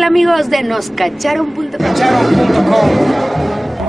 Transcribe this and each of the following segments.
tal amigos de noscacharon.com? Cacharon.com.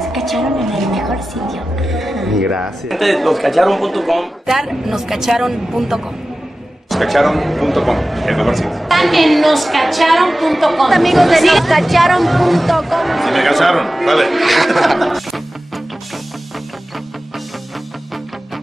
Se cacharon en el mejor sitio. Gracias. Loscacharon.com. Noscacharon.com. Cacharon.com, el mejor sitio. En noscacharon.com. Amigos de noscacharon.com. Si me cacharon, vale.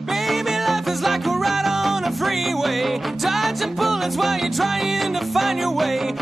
Baby, life is like a ride on a freeway. Dodging bullets while you're trying to find your way.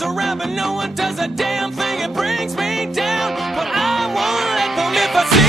Around, but no one does a damn thing. It brings me down, but I won't let them if I seem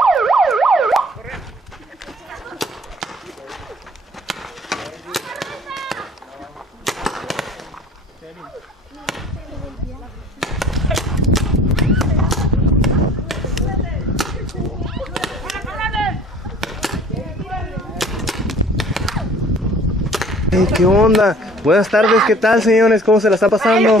¿Qué onda? Buenas tardes, ¿qué tal señores? ¿Cómo se la está pasando?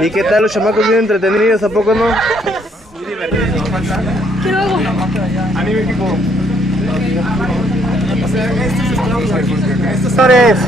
¿Y qué tal los chamacos bien entretenidos? ¿A poco no? Señores,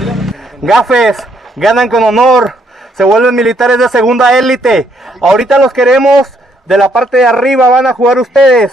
gafes, ganan con honor, se vuelven militares de segunda élite. Ahorita los queremos de la parte de arriba, van a jugar ustedes.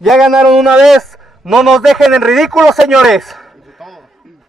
Ya ganaron una vez, no nos dejen en ridículo, señores.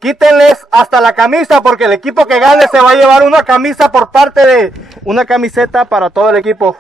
Quítenles hasta la camisa porque el equipo que gane se va a llevar una camisa por parte de una camiseta para todo el equipo.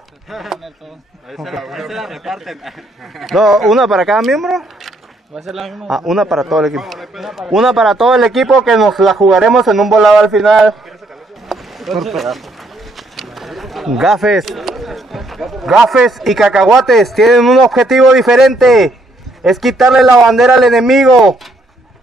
No, una para cada miembro. Ah, una para todo el equipo. Una para todo el equipo que nos la jugaremos en un volado al final. Gafes, gafes y cacahuates tienen un objetivo diferente. Es quitarle la bandera al enemigo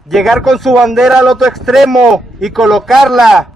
llegar con su bandera al otro extremo y colocarla.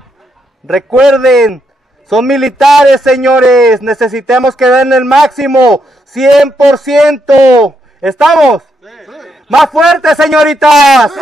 Recuerden, son militares, señores. Necesitamos que den el máximo, 100%. ¿Estamos? Más fuerte, señoritas.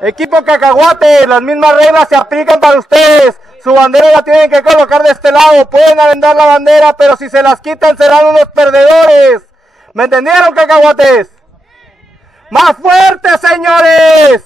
Equipo cacahuate, las mismas reglas se aplican para ustedes. Su bandera la tienen que colocar de este lado. Pueden arrendar la bandera, pero si se las quitan serán unos perdedores. ¿Me entendieron, cacahuates? ¡Más fuerte, señores!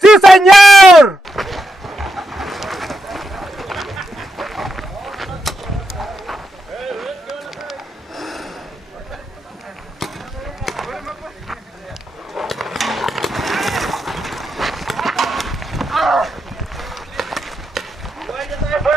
¡Sí, señor!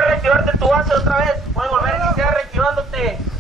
Reactivarte tu base otra vez. Puedes volver a iniciar reactivándote.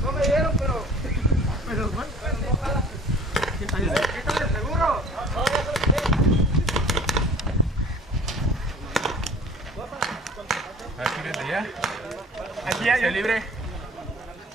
Aquí libre.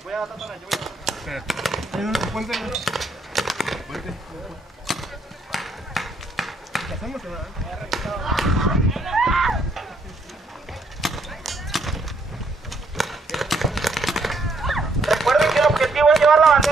Voy a dar Recuerden que el objetivo es llevar la bandera.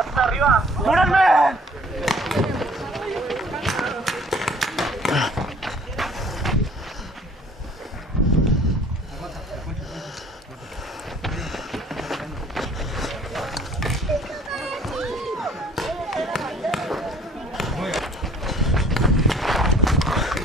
Está arriba.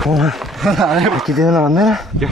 ¿Cómo va? Aquí tienen la bandera. Ya.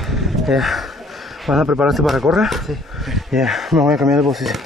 ¿Van a prepararse para correr? Sí. Ya, me voy a cambiar de posición.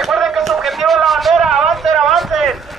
Recuerden que su objetivo es la bandera. Avancen, avancen.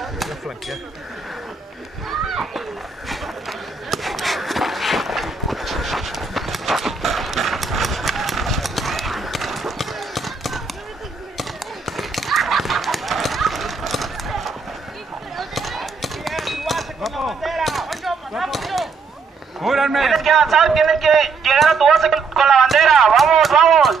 Júrame. Tienes que llegar a tu base con, la bandera. Vamos, vamos.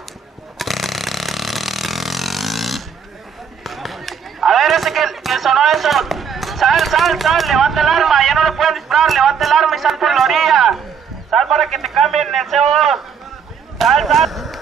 A ver, ese que, que sonó eso. Sal, sal, sal, levanta el arma. Ya no le pueden disparar. Levanta el arma y sal por la orilla. Sal para que te cambien el CO2. Sal, sal.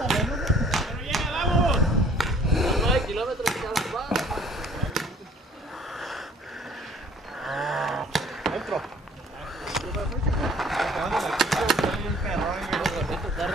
Ya,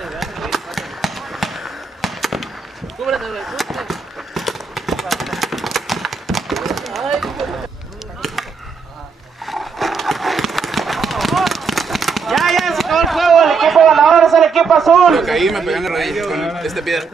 ya, se acabó el juego. El equipo ganador es el equipo azul. Caí y me pegué en la rodilla con este piedra.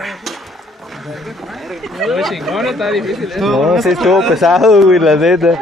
chingón, está difícil, ¿eh? No, sí estuvo pesado, güey, la neta.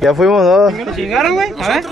Ya fuimos, ¿no? ¿Chingaron, güey? A ver.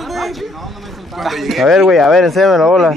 A ver, güey, a ver, enséñame la bola.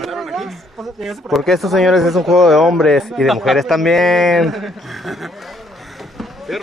Porque estos señores es un juego de hombres y de mujeres también.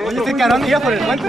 Oye, este cabrón iba por el puente.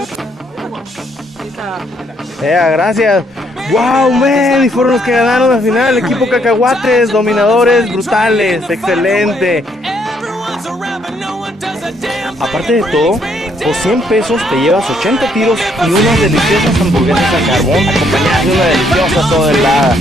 Eh, gracias. Wow, man, y fueron los que ganaron al final. El equipo cacahuates, dominadores brutales, excelente. Aparte de todo, por 100 pesos te llevas 80 tiros y unas deliciosas hamburguesas a carbón acompañadas de una deliciosa toda helada.